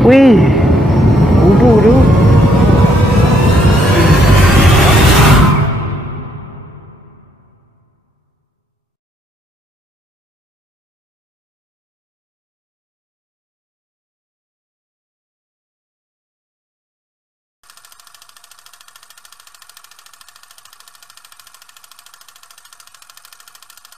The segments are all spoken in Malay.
Wih. Bubu tu.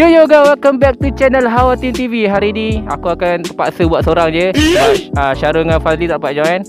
Yo yo guys, welcome back to channel Hawatin TV Hari ni aku akan terpaksa buat seorang je Sebab uh, Syarul dengan Fazli tak dapat join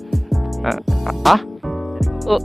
Ah? Uh, ah? Oh,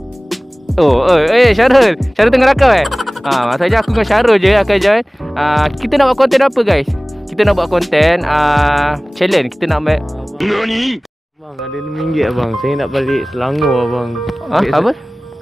oh, oh eh Syarul Syarul tengah rakam eh? Ah, maksudnya aku dengan Syarul je akan join uh, Kita nak buat konten apa guys? Kita nak buat konten uh, challenge Kita nak buat Nani? Abang ada RM5 abang. Saya nak balik Selangor abang. ah, Balik Apa?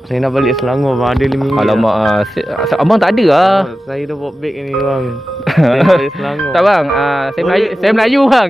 Saya nak balik Selangor abang. Ada RM5. Alamak, uh, se- uh, abang tak ada Ah, saya dah bawa beg ni bang. Saya balik Selangor. Tak bang, uh, saya Melayu, saya Melayu bang.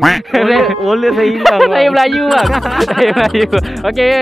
Wallet, saya hilang bang. saya Melayu bang. Saya Melayu. Okay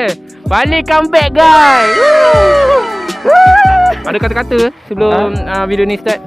Balik comeback guys. Ada kata-kata sebelum uh, video ni start?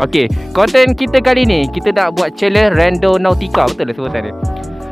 Okay Konten kita kali ni Kita nak buat challenge Rando Nautica. Betul lah sebutan dia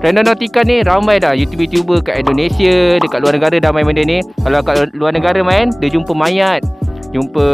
Rando Nautica ni ramai dah YouTuber-YouTuber kat Indonesia Dekat luar negara dah main benda ni. Kalau kat luar negara main Dia jumpa mayat Jumpa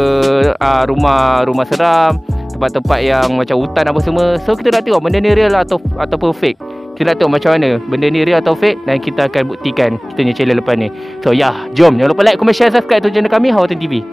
uh, rumah rumah seram Tempat-tempat yang macam hutan apa semua. So kita nak tengok benda ni real atau ataupun fake. Kita nak tengok macam mana Benda ni real atau fake Dan kita akan buktikan Kita punya channel lepas ni. So ya yeah, Jom. Jangan lupa like, comment, share, subscribe Tu channel kami Hawatan TV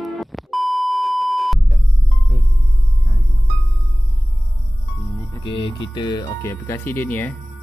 Okay kita Okay aplikasi dia ni eh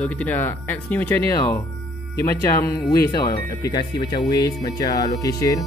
So kita nak Apps ni macam ni tau Dia macam Waze tau Aplikasi macam Waze Macam location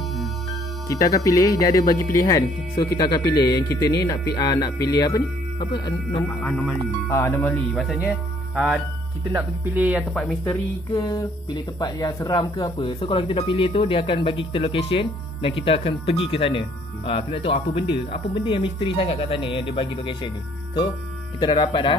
Kita akan pilih Dia ada bagi pilihan So kita akan pilih Yang kita ni nak, ah, nak pilih apa ni Apa Anom- Anomali. Ah, anomali. Maksudnya ah, kita nak pergi pilih yang tempat misteri ke, pilih tempat yang seram ke apa. So kalau kita dah pilih tu, dia akan bagi kita location dan kita akan pergi ke sana. Ah, kita nak tahu apa benda, apa benda yang misteri sangat kat sana yang dia bagi location ni. So, kita dah dapat dah.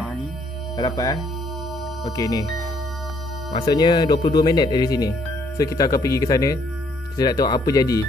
Dah dapat ah. Okey ni. Maksudnya 22 minit dari sini. So kita akan pergi ke sana. Kita nak tahu apa jadi.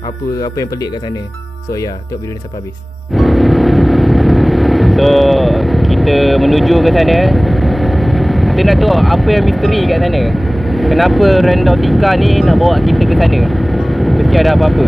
Apa apa yang pelik kat sana. So ya, yeah, tengok video ni sampai habis. So kita menuju ke sana Kita nak tahu apa yang misteri kat sana Kenapa Randautica ni nak bawa kita ke sana Mesti ada apa-apa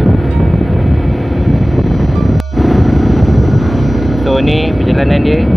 So ni perjalanan dia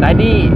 Tadi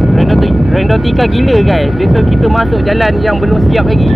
Randautica gila guys. Dia suruh kita masuk jalan yang belum siap lagi.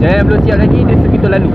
Jalan yang belum siap lagi Dia suruh kita lalu.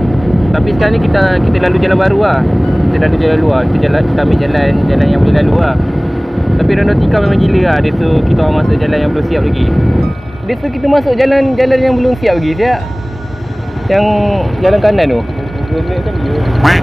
Tapi sekarang ni kita kita lalu jalan baru lah. Kita lalu jalan luar. Kita, jalan, kita ambil jalan jalan yang boleh lalu lah. Tapi Randautica memang gila lah. Dia suruh kita orang masuk jalan yang belum siap lagi. Dia suruh kita masuk jalan jalan yang belum siap lagi Siap? Yang jalan kanan tu. Kan.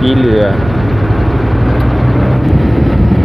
Gila lah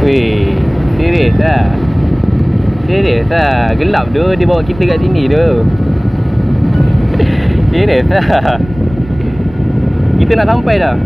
Weh Serius lah. Serius lah. Gelap tu Dia bawa kita kat sini tu. Serius lah. Kita nak sampai dah.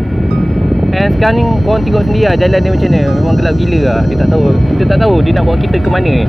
And sekarang ni korang tengok sendiri lah Jalan dia macam mana. Memang gelap gila lah. Dia tak tahu Kita tak tahu Dia nak bawa kita ke mana. Ni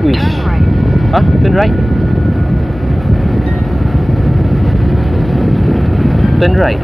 Wish Ha? Turn right? Turn right.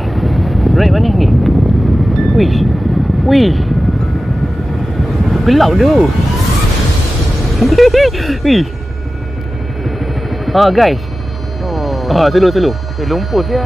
Right mana ni? Wish Wish Gelap tu. Wih Ha guys. Oh. Ha slow slow Eh, lumpur dia.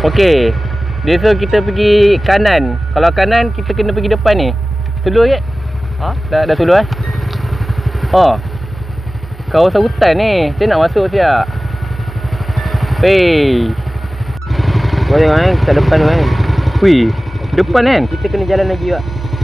Okey. Dia suruh kita pergi kanan. Kalau kanan kita kena pergi depan ni. Slow ke? Ha? Dah, dah slow eh? Ha Kawasan hutan ni. Macam nak masuk siap. Wey Kau tengok eh, kat depan tu kan. Wih Depan kan? Kita kena jalan lagi pak.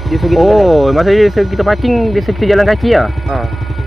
Dia suruh kita jalan. Oh Maksudnya dia suruh kita parking Dia suruh kita jalan kaki lah Ha.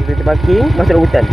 Kita parking masuk hutan.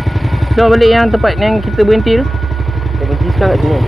Tengok balik yang tempat yang kita berhenti tu Kita berhenti sekarang kat sini.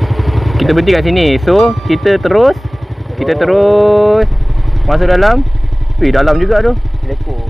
Kita berhenti kat sini So kita terus Kita terus Masuk dalam Wih dalam juga tu Lekor.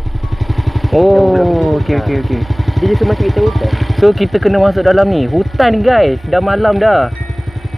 Oh okey okey okey Dia just masuk kita hutan. So kita kena masuk dalam ni Hutan guys Dah malam dah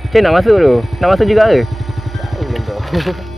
Macam nak masuk tu Nak masuk juga ke? Tahu kan tu.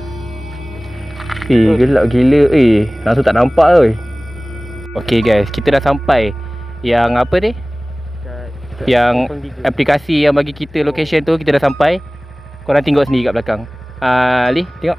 Eh, gelap gila. Eh, langsung tak nampak oi. Okay guys, kita dah sampai. Yang apa ni? Yang aplikasi yang bagi kita location tu kita dah sampai. Korang tengok sendiri kat belakang. Ah, uh, Li, tengok.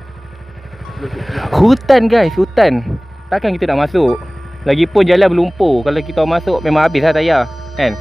Hutan guys, hutan. Takkan kita nak masuk? Lagipun jalan berlumpur. Kalau kita masuk memang habis lah tayar. Kan?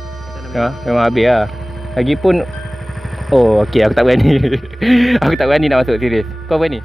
Ya, memang habis lah. Lagipun Oh, okey aku tak berani. aku tak berani nak masuk serius. Kau berani?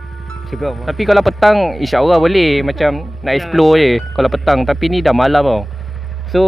Seram Tapi kalau petang insya-Allah boleh macam nak explore je kalau petang tapi ni dah malam tau. So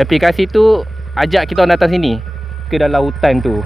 aplikasi tu ajak kita orang datang sini ke dalam hutan tu.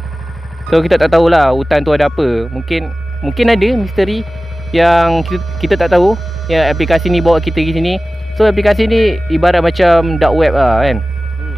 So kita tak tahulah hutan tu ada apa. Mungkin mungkin ada misteri yang kita, kita tak tahu yang aplikasi ni bawa kita pergi sini. So aplikasi ni ibarat macam dark web lah kan.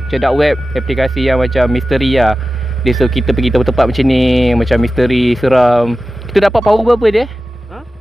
Macam dark web aplikasi yang macam misteri lah. Dia so kita pergi tempat-tempat macam ni macam misteri seram. Kita dapat power berapa dia?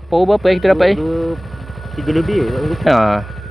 Power berapa yang kita dapat ni? Dua, tiga lebih tak lupa. Ha.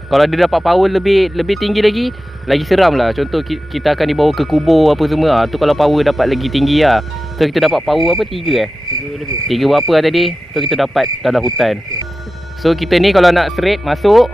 Kalau dia dapat power lebih lebih tinggi lagi, lagi seram lah. Contoh ki- kita akan dibawa ke kubur apa semua. Ha. Tu kalau power dapat lagi tinggi lah. So kita dapat power apa? Tiga eh? Tiga lebih. Tiga berapa lah tadi? So kita dapat dalam hutan. So kita ni kalau nak straight masuk,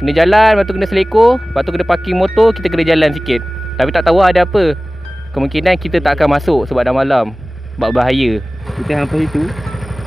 kena jalan, lepas tu kena selekor, lepas tu kena parking motor, kita kena jalan sikit. Tapi tak tahu ada apa. Kemungkinan kita tak akan masuk sebab dah malam. Sebab bahaya. Kita hampa situ.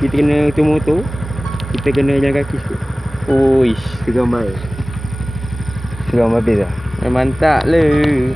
Kita kena tu motor. Kita kena jalan kaki sikit. Uish. Seram baik. Seram habis lah. Memang tak le.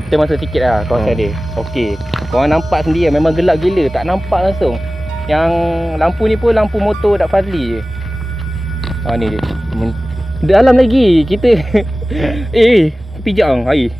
Kita masuk sikit lah kawasan Oh. dia. Okey. Korang nampak sendiri lah. Memang gelap gila. Tak nampak langsung. Yang lampu ni pun lampu motor Dak Fazli je. Ha ni dia. Men- Dalam lagi. Kita Eh Pijak bang air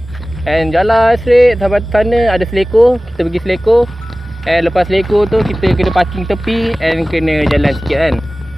And jalan straight Sampai sana. Ada selekor. Kita pergi selekor. And lepas selekor tu Kita kena parking tepi And kena jalan sikit kan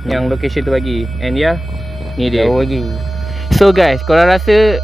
Yang location tu bagi And ya yeah, Ni dia Jauh lagi. So guys, korang rasa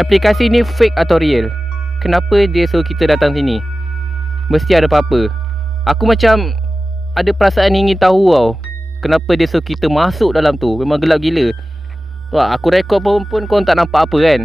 aplikasi ni fake atau real? Kenapa dia suruh kita datang sini? Mesti ada apa-apa. Aku macam ada perasaan ingin tahu tau. Kenapa dia suruh kita masuk dalam tu? Memang gelap gila. Wah, aku rekod pun pun kau tak nampak apa kan?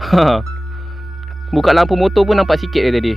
Buka lampu motor pun nampak sikit je tadi.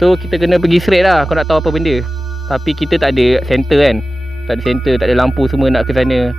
So kita kena pergi straight lah kau nak tahu apa benda. Tapi kita tak ada center kan. Tak ada center, tak ada lampu semua nak ke sana.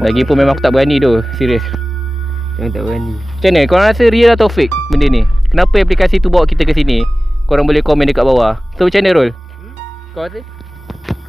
Lagipun memang aku tak berani tu Serius Jangan tak berani. Macam mana? Korang rasa real atau fake benda ni? Kenapa aplikasi tu bawa kita ke sini? Korang boleh komen dekat bawah So macam mana Rol? Kau rasa?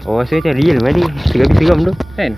Oh rasa macam real tadi. Seram-seram tu. Kan?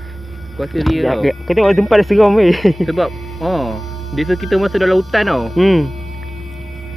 Kau rasa real Ya, tau kau tengok tempat dia seram weh. Sebab oh, Dia suruh kita masuk dalam hutan tau Hmm.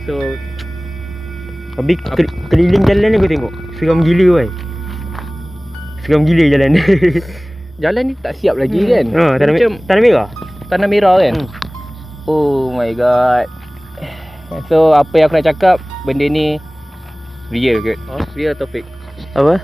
So Habis ke, keliling jalan ni kau tengok. Seram gila weh. Seram gila jalan ni. Jalan ni tak siap lagi kan? Ha, tanah, Macam me- tanah merah. tanah merah kan? Hmm. Oh my god So apa yang aku nak cakap Benda ni Real ke? Ha? Real atau fake? Apa?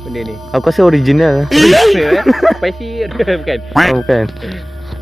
Benda ni Aku rasa original. Real eh? Spicy bukan? oh, bukan.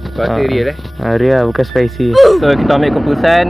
Kau rasa Ah. real eh? Ha, real bukan spicy. So kita ambil keputusan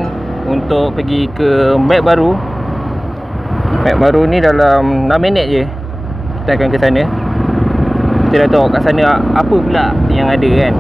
untuk pergi ke map baru. Map baru ni dalam 6 minit je. Kita akan ke sana. Kita dah tahu kat sana apa pula yang ada kan.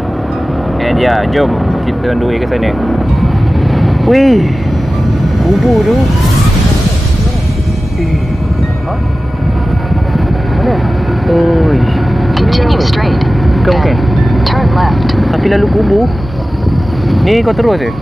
And ya, yeah, jom kita on the way ke sana. Weh. Kubur tu. Ha? Mana? Oi, Continue straight. bukan bukan. Then turn left. Tapi lalu kubur. Ni kau terus je.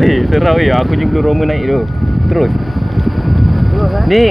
Hei, serau ya. Aku belum Roma naik tu. Terus. Terus eh? Ni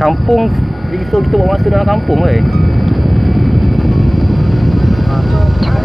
kampung Risau kita bawa masuk dalam kampung weh. Turn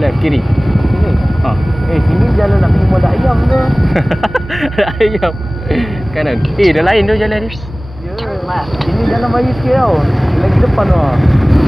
left. Kiri. Sini. Ha. Eh, sini jalan nak pergi muat ayam. Ada ayam. Kanan. Eh, dah lain tu jalan ni. Ya. Ini jalan bayi sikit tau. Lagi depan tu. ah.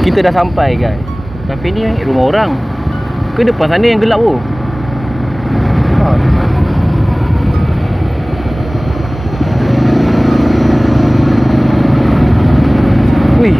Kita dah sampai guys. Tapi ni rumah orang. Ke depan sana yang gelap tu? Ha. Wih.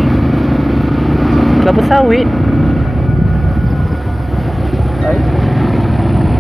Kelapa sawit.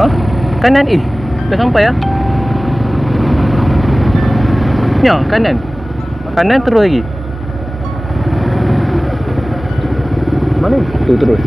Ha? Kanan eh. Dah sampai ah. Ya, kanan. Kanan terus lagi. Mana? Tu terus.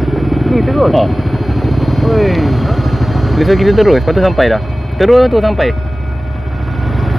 Ni terus. Ha. Weh. Lepas tu kita terus, lepas tu sampai dah. Terus tu sampai.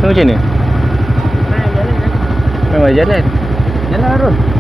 So macam ni? Memang jalan. Jalan terus.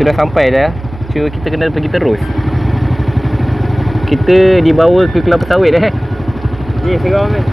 Kita dah sampai dah. Cuma kita kena pergi terus. Kita dibawa ke kelapa sawit eh. Ni seram kan.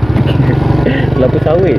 kelapa sawit.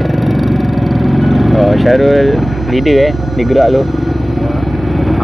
Oh, Syarul leader eh. Dia gerak lu.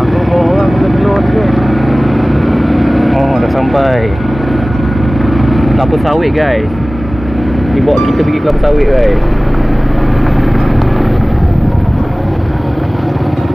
Aku bawa orang ke telur sikit. Oh, dah sampai. Kelapa sawit guys. Dia bawa kita pergi kelapa sawit guys.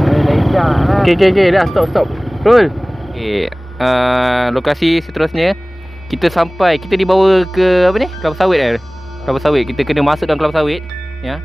Eh, dah hijau lah. Okay, okay, okay. Dah stop, stop. Roll. Okay. Uh, lokasi seterusnya. Kita sampai kita dibawa ke apa ni? Kelapa sawit eh? Kelapa sawit. Kita kena masuk dalam kelapa sawit ya.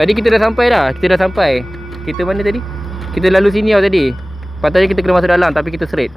Tadi kita dah sampai dah. Kita dah sampai. Kita mana tadi? Kita lalu sini tau tadi. Patutnya kita kena masuk dalam tapi kita serit.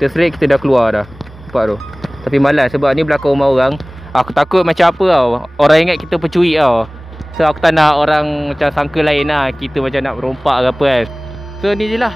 Kita serit kita dah keluar dah. Nampak tu? Tapi malas sebab ni belakang rumah orang. Aku takut macam apa tau? Orang ingat kita pencuri tau. So aku tak nak orang macam sangka lain lah. Kita macam nak berompak ke apa kan so ni je lah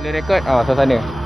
boleh rekod ah suasana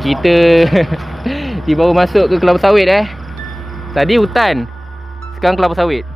kita dibawa masuk ke kelapa sawit eh. Tadi hutan. Sekarang kelapa sawit.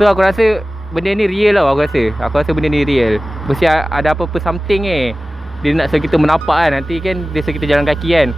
So aku rasa benda ni real lah aku rasa. Aku rasa benda ni real. Mesti ada apa-apa something eh. Dia nak suruh kita menampak kan. Nanti kan dia suruh kita jalan kaki kan.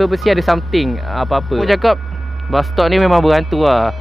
So mesti ada something apa-apa. Aku cakap bus stop ni memang berhantu lah.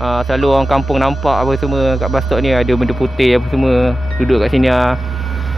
Uh, selalu orang kampung nampak apa semua kat bus stop ni ada benda putih apa semua duduk kat sini lah.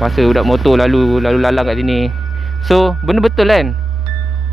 Masa budak motor lalu lalu lalang kat sini. So benda betul kan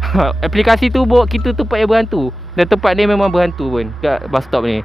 Aplikasi tu bawa kita tempat yang berhantu Dan tempat ni memang berhantu pun Kat bus stop ni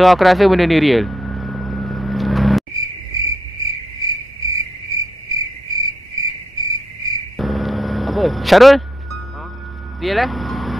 So aku rasa benda ni real Apa? Syarul? Ha? Real eh?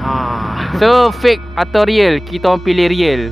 Ah. So fake atau real Kita orang pilih real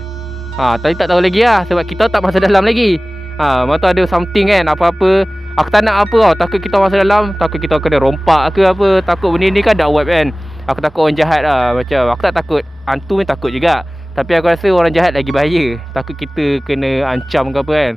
ha, Tadi tak tahu lagi lah Sebab kita tak masuk dalam lagi ha, Mata ada something kan Apa-apa Aku tak nak apa tau Takut kita masuk dalam Takut kita kena rompak ke apa Takut benda ni kan dark web kan. Aku takut orang jahat lah Macam aku tak takut Hantu ni takut juga. Tapi aku rasa orang jahat lagi bahaya Takut kita kena ancam ke apa kan.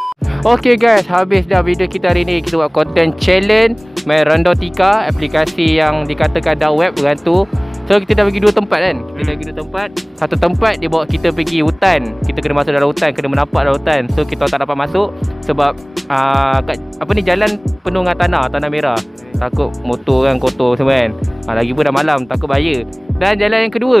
Okay guys, habis dah video kita hari ni. Kita buat content challenge Main Rondotika Aplikasi yang dikatakan dark web berhantu So kita dah pergi dua tempat kan? Kita dah pergi dua tempat. Satu tempat dia bawa kita pergi hutan. Kita kena masuk dalam hutan Kena menampak dalam hutan. So kita tak dapat masuk Sebab uh, kat, Apa ni jalan penuh dengan tanah Tanah merah. Takut motor kan kotor semua kan. Uh, Lagipun dah malam Takut bahaya. Dan jalan yang kedua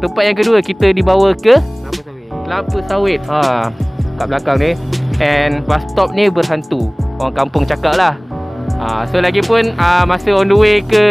Tempat yang kedua Kita dibawa ke Kenapa sawit? Kelapa sawit. Ha, Kat belakang ni. And bus stop ni berhantu. Orang kampung cakap lah. Ha, So lagi pun uh, Masa on the way ke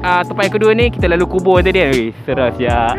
uh, Tempat yang kedua ni Kita lalu kubur tadi kan. Weh seras ya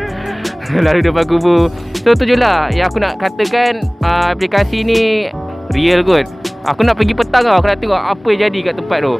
Lalu depan kubur. So tu je lah Yang aku nak katakan uh, Aplikasi ni Real kot. Aku nak pergi petang tau. Aku nak tengok apa yang jadi kat tempat tu.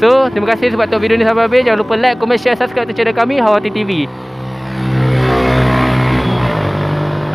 So terima kasih sebab tengok video ni sampai habis. Jangan lupa like, komen, share, subscribe to channel kami Hawati TV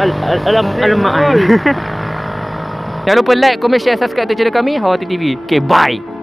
Al al alam alamak. Jangan lupa like, komen, share, subscribe to channel kami Hawati TV Okay bye